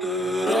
But